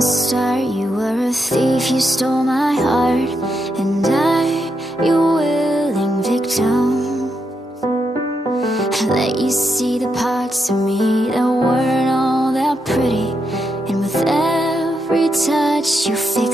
star, you were a thief, you stole my heart And I, your willing victim I let you see the parts of me that weren't all that pretty And with every touch you feel.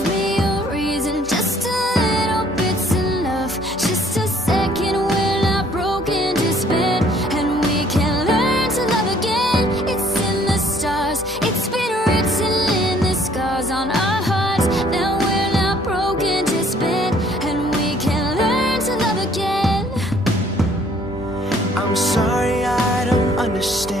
understand.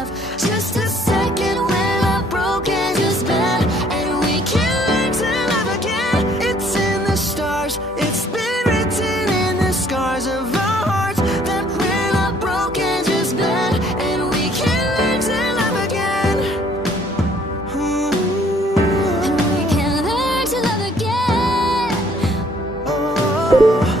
Oh.